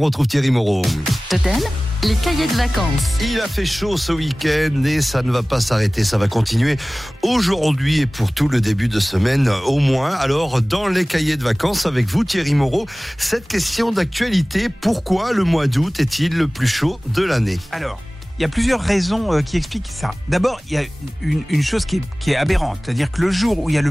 On retrouve Thierry Moreau. Totem, les cahiers de vacances. Il a fait chaud ce week-end et ça ne va pas s'arrêter, ça va continuer aujourd'hui et pour tout le début de semaine au moins. Alors, dans les cahiers de vacances avec vous Thierry Moreau, cette question d'actualité, pourquoi le mois d'août est-il le plus chaud de l'année? Alors, il y a plusieurs raisons euh, qui expliquent ça. D'abord, il y a une, une chose qui est, qui est aberrante, c'est-à-dire que le jour où il y a le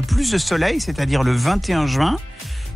plus de soleil, c'est-à-dire le 21 juin,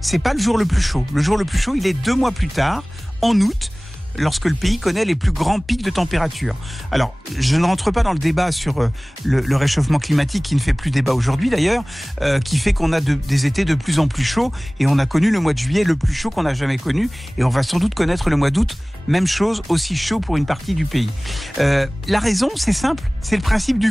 c'est pas le jour le plus chaud. Le jour le plus chaud, il est deux mois plus tard, en août, lorsque le pays connaît les plus grands pics de température. Alors, je ne rentre pas dans le débat sur euh, le, réchauffement climatique qui ne fait plus débat aujourd'hui d'ailleurs, euh, qui fait qu'on a de- des étés de plus en plus chauds et on a connu le mois de juillet le plus chaud qu'on a jamais connu et on va sans doute connaître le mois d'août, même chose, aussi chaud pour une partie du pays. Euh, la raison, c'est simple, c'est le principe du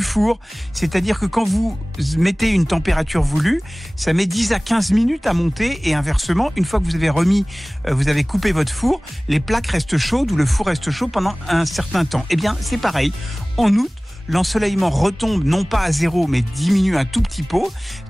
four, c'est-à-dire que quand vous mettez une température voulue, ça met 10 à 15 minutes à monter et inversement, une fois que vous avez remis, vous avez coupé votre four, les plaques restent chaudes ou le four reste chaud pendant un certain temps. Eh bien, c'est pareil. En août, l'ensoleillement retombe non pas à zéro, mais diminue un tout petit peu,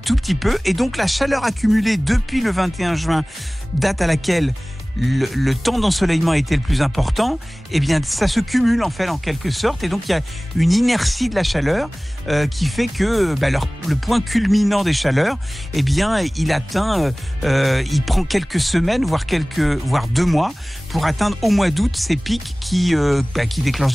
tout petit peu, et donc la chaleur accumulée depuis le 21 juin, date à laquelle le, le temps d'ensoleillement a été le plus important, eh bien, ça se cumule en fait en quelque sorte, et donc il y a une inertie de la chaleur euh, qui fait que bah, leur- le point culminant des chaleurs, eh bien, il atteint, euh, euh, il prend quelques semaines, voire quelques, voire deux mois, pour atteindre au mois d'août ces pics qui, euh, bah, qui déclenchent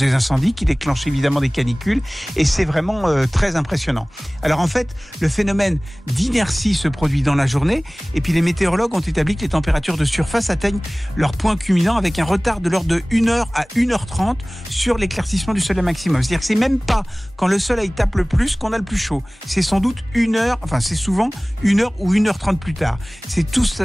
des incendies, qui déclenchent évidemment des canicules, et c'est vraiment euh, très impressionnant. Alors en fait, le phénomène d'inertie se produit dans la journée, et puis les météorologues ont établi que les températures de surface atteignent leur point culminant avec un retard de l'ordre de 1h à 1h30 sur l'éclaircissement du soleil maximum. C'est-à-dire que c'est même pas quand le soleil tape le plus qu'on a le plus chaud. C'est sans doute une heure, enfin c'est souvent une heure ou 1h30 plus tard. C'est tout ce,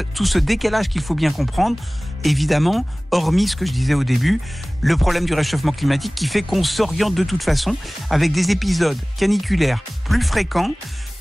tout ce décalage qu'il faut bien comprendre. Évidemment, hormis ce que je disais au début, le problème du réchauffement climatique qui fait qu'on s'oriente de toute façon avec des épisodes caniculaires plus fréquents,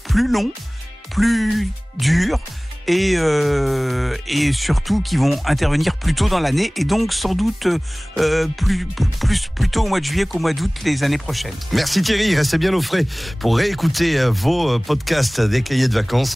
plus longs, plus durs et, euh, et surtout qui vont intervenir plus tôt dans l'année et donc sans doute euh, plus, plus, tôt au mois de juillet qu'au mois d'août les années prochaines. Merci Thierry, restez bien au frais pour réécouter euh, vos podcasts des cahiers de vacances.